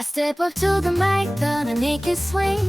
I step up to the mic, gonna make it swing.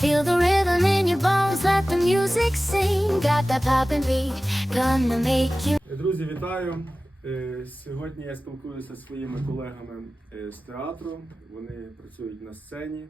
Feel the rhythm in your bones, let the music sing. Got that poppin' beat, gonna make you. Друзі, вітаю! Е, Сьогодні я спілкуюся зі своїми колегами е, з театру. Вони працюють на сцені.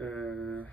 Е,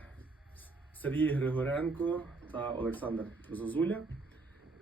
Сергій Григоренко та Олександр Зозуля.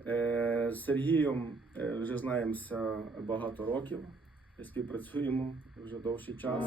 Е, З Сергієм е, вже знаємося багато років. Співпрацюємо вже довший час.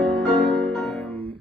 Ем,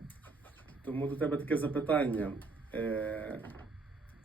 Тому до тебе таке запитання. Е,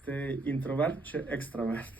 Ти інтроверт чи екстраверт?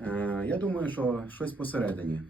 Е, Я думаю, що щось посередині.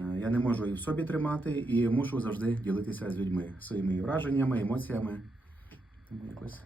Е, Я не можу і в собі тримати, і мушу завжди ділитися з людьми своїми враженнями, емоціями. Тому якось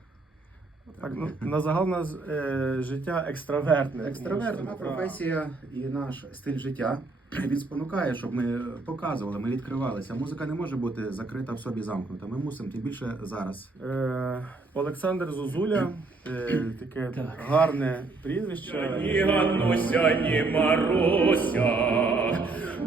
Так, ну, на загал у нас е, життя екстравертне. екстравертна Тому професія і наш стиль життя. Він спонукає, щоб ми показували, ми відкривалися. Музика не може бути закрита в собі замкнута. Ми мусимо тим більше зараз. Е, Олександр Зозуля, е, таке гарне прізвище. Ні Ганнуся, ні Маруся,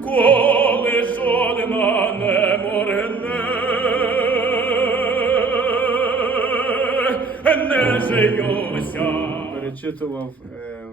коли жодна не. Перечитував е,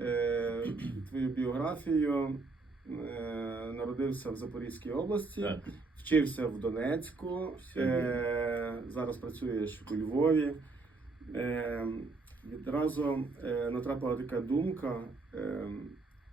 е, твою біографію. Е, народився в Запорізькій області. Так. Вчився в Донецьку, е, зараз працюєш у Львові. Е, відразу е, натрапила така думка е,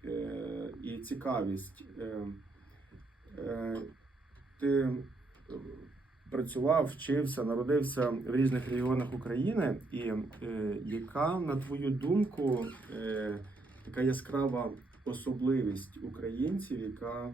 е, і цікавість. Е, е, ти працював, вчився, народився в різних регіонах України, і е, яка, на твою думку, е, така яскрава особливість українців, яка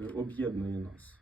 е, об'єднує нас?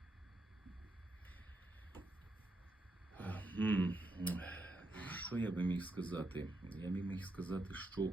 Що я би міг сказати? Я би міг сказати, що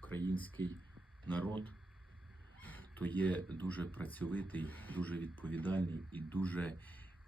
український народ то є дуже працьовитий, дуже відповідальний і дуже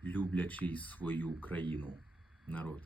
люблячий свою країну народ.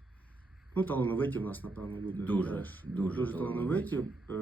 Ну, талановиті в нас, напевно, люди. Дуже, теж. дуже дуже талановиті. Е,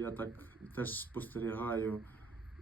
я так теж спостерігаю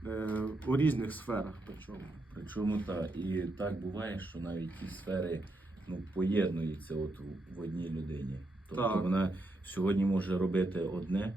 е, у різних сферах. Причому. Причому та і так буває, що навіть ті сфери ну, поєднуються от в- в одній людині. Тобто Так. вона сьогодні може робити одне,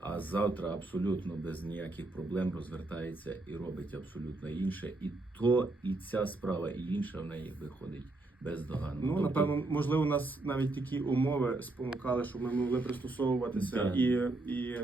а завтра абсолютно без ніяких проблем розвертається і робить абсолютно інше. І то, і ця справа, і інша в неї виходить бездоганно. Ну, Тобто, напевно, можливо, у нас навіть такі умови спонукали, щоб ми могли пристосовуватися Так. і, і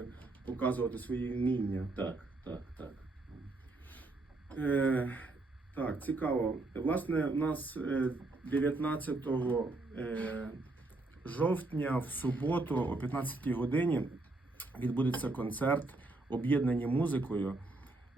показувати свої вміння. Так, так, так. Е, так, цікаво. Власне, у нас е, 19 е, жовтня в суботу о 15 годині відбудеться концерт об'єднані музикою,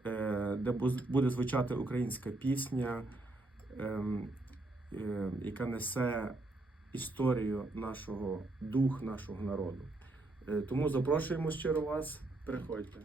е, де буде звучати українська пісня, ем, е, яка несе історію нашого, дух нашого народу. Е, Тому запрошуємо щиро вас. Приходьте.